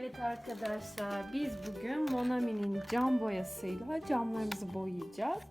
Evet arkadaşlar biz bugün Monami'nin cam boyasıyla camlarımızı boyayacağız.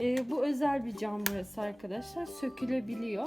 Ee, bu özel bir cam boyası arkadaşlar sökülebiliyor.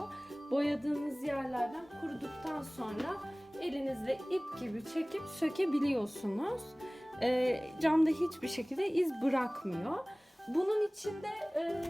Boyadığınız yerlerden kuruduktan sonra elinizle ip gibi çekip sökebiliyorsunuz. Ee, camda hiçbir şekilde iz bırakmıyor. Bunun içinde e,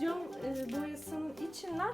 cam e, boyasının içinden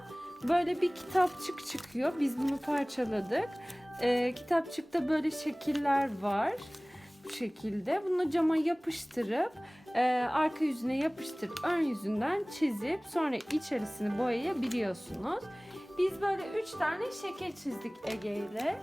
böyle bir kitapçık çıkıyor. Biz bunu parçaladık. Ee, kitapçıkta böyle şekiller var. Bu şekilde. Bunu cama yapıştırıp e, arka yüzüne yapıştırıp ön yüzünden çizip sonra içerisini boyayabiliyorsunuz. Biz böyle üç tane şekil çizdik Ege ile.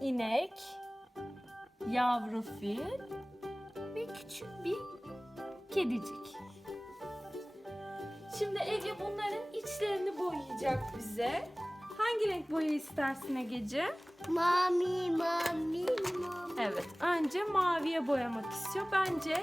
İnek, yavru fil ve küçük bir kedicik. Şimdi Ege bunların içlerini boyayacak bize. Hangi renk boya istersin Egeciğim? Mami, mami, mami. Evet, önce maviye boyamak istiyor. Bence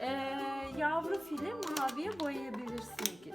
eee, yavru fili maviye boyayabilirsin Ege.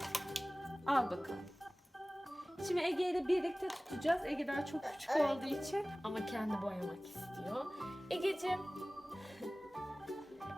Al bakalım. Şimdi Ege ile birlikte tutacağız. Ege daha çok küçük olduğu için ama kendi boyamak istiyor. Egeciğim.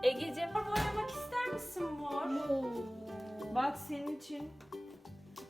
Egeciğim mor boyamak ister misin mor? Bak senin için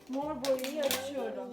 mor boyayı açıyorum.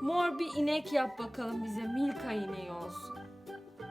Mor bir inek yap bakalım bize. Milka ineği olsun.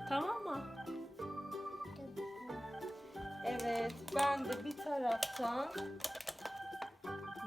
Tamam mı? Evet, ben de bir taraftan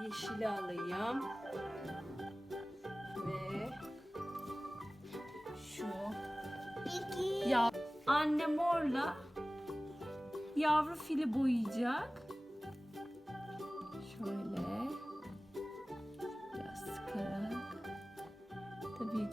yeşili alayım. Ve şu ya anne morla yavru fili boyayacak.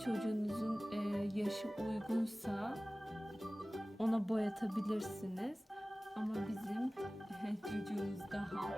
Çocuğunuzun e, yaşı uygunsa ona boyatabilirsiniz. Ama bizim çocuğumuz daha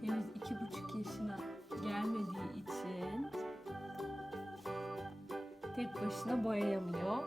henüz iki buçuk yaşına gelmediği için tek başına boyayamıyor.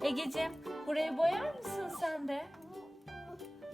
Egeciğim burayı boyar mısın sen de?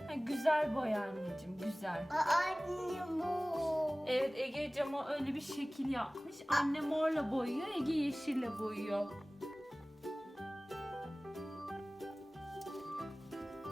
Ha, güzel boya anneciğim güzel. Anne bu. Evet Ege cama öyle bir şekil yapmış. Anne morla boyuyor, Ege yeşille boyuyor.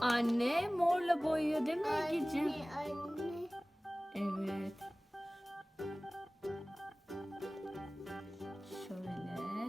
Anne morla boyuyor değil mi Ege'ciğim? Anne, anne. Evet. Şöyle.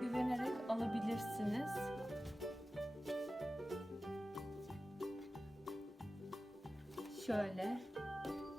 Güvenerek alabilirsiniz. Şöyle.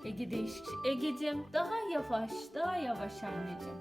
Ege değişik. Egeciğim daha yavaş, daha yavaş anneciğim.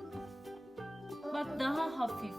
Bak daha hafif.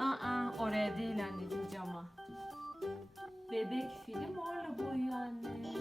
Aa. Oraya değil anneciğim cama. Bebek fili morla boyuyor anne.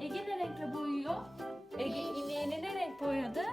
Ege ne renkle boyuyor? Ege ineğini ne renk boyadı?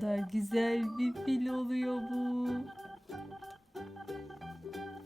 Kadar güzel bir fil oluyor bu.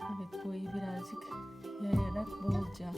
Evet boyu birazcık yayarak bolca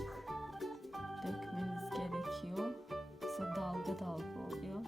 dökmeniz gerekiyor. Yoksa dalga dalga oluyor.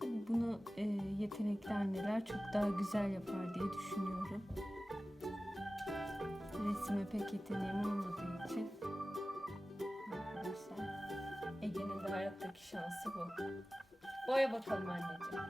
Tabii bunu e, yetenekli anneler çok daha güzel yapar diye düşünüyorum. Resime pek yeteneğim olmadığı için Ege'nin de hayattaki şansı bu. Boya bakalım anneciğim.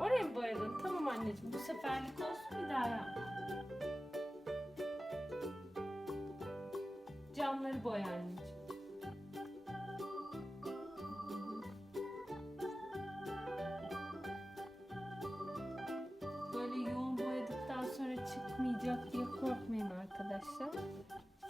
Oraya mı boyadın? Tamam anneciğim. Bu seferlik olsun bir daha yap. Camları boya anneciğim. Böyle yoğun boyadıktan sonra çıkmayacak diye korkmayın arkadaşlar.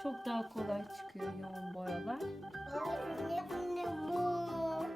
Çok daha kolay çıkıyor yoğun boyalar. Anne, bu.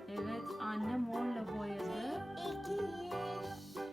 Evet anne morla boyadı. İki.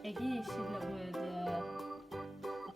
Ege yeşille boyadı.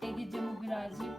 Ege camı birazcık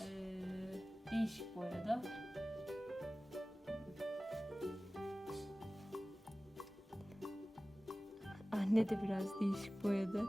eee, değişik boyadı. Anne de biraz değişik boyadı.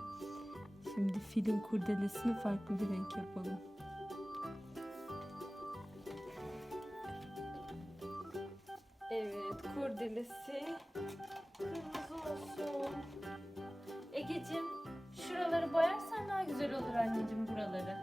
Şimdi filin kurdelesini farklı bir renk yapalım. öylesi. Kırmızı olsun. Egeciğim şuraları boyarsan daha güzel olur anneciğim buraları.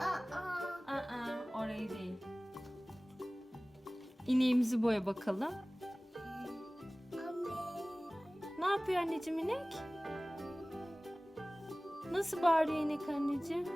Aa, aa. Aa, orayı değil. İneğimizi boya bakalım. Ne yapıyor anneciğim inek? Nasıl bağırıyor inek anneciğim?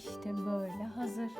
İşte böyle hazır.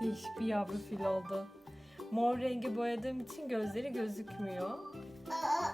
Değişik bir yavru fil oldu. Mor rengi boyadığım için gözleri gözükmüyor. Aa.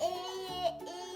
Ee, ee.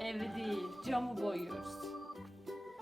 Ee. Evi değil, camı boyuyoruz.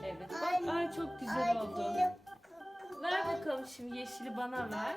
Evet, bak ay çok güzel oldu. Ver bakalım şimdi yeşili bana ver.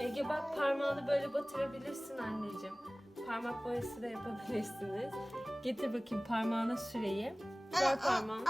Ege bak parmağını böyle batırabilirsin anneciğim. Parmak boyası da yapabilirsiniz. Getir bakayım parmağına süreyim. Ver parmağını.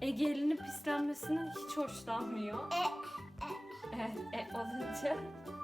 Ege elinin pislenmesinden hiç hoşlanmıyor. E, Evet, e olunca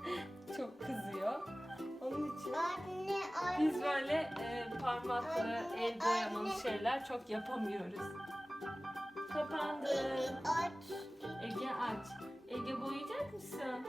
çok kızıyor. Onun için Anne, anne. biz böyle e, parmaklı el boyamalı şeyler çok yapamıyoruz. Kapandı. Aç. Ege aç. Ege boyayacak mısın?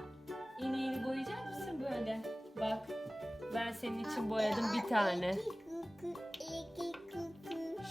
Senin için boyadım bir tane.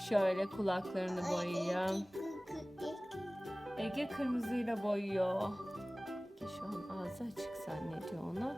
Şöyle kulaklarını boyayayım. Ege kırmızıyla boyuyor. Ege şu an ağzı açık zannediyor onu.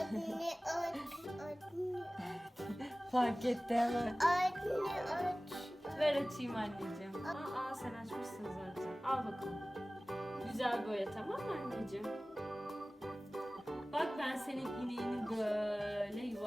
Anne aç. Anne. Fark etti hemen. Anne aç. Ver açayım anneciğim. Aa, aa, sen açmışsın zaten. Al bakalım. Güzel boya tamam mı anneciğim? Bak ben senin ineğini böyle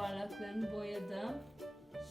yuvarlaklarını boyadım.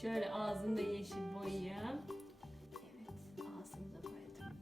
Şöyle ağzını da yeşil boyayayım. Evet ağzını da boyadım.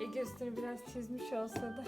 Ege üstünü biraz çizmiş olsa da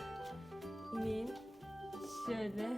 ineğin şöyle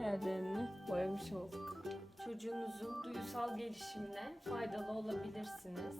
yerlerini boyamış olduk. Çocuğunuzun duyusal gelişimine faydalı olabilirsiniz.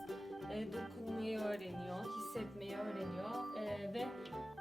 E, dokunmayı öğreniyor, hissetmeyi öğreniyor e, ve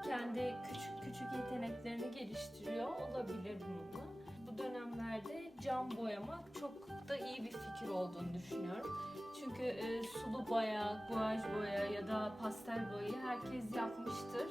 kendi küçük küçük yeteneklerini geliştiriyor olabilir bununla. Dönemlerde cam boyamak çok da iyi bir fikir olduğunu düşünüyorum. Çünkü e, sulu boya, guaj boya ya da pastel boyayı herkes yapmıştır.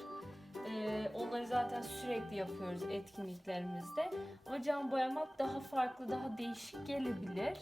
E, onları zaten sürekli yapıyoruz etkinliklerimizde. Ama cam boyamak daha farklı, daha değişik gelebilir.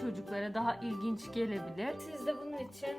Çocuklara daha ilginç gelebilir. Siz de bunun için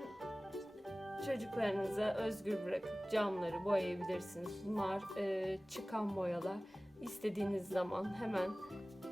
çocuklarınıza özgür bırakıp camları boyayabilirsiniz. Bunlar e, çıkan boyalar. İstediğiniz zaman hemen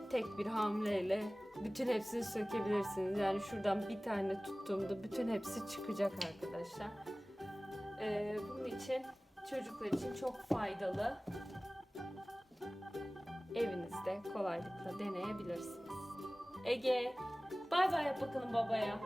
tek bir hamleyle bütün hepsini sökebilirsiniz. Yani şuradan bir tane tuttuğumda bütün hepsi çıkacak arkadaşlar. E, bunun için çocuklar için çok faydalı evinizde kolaylıkla deneyebilirsiniz. Ege, bay bay yap bakalım babaya.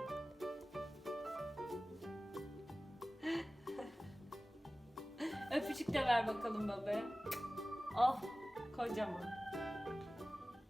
Öpücük de ver bakalım babaya. Oh, kocaman.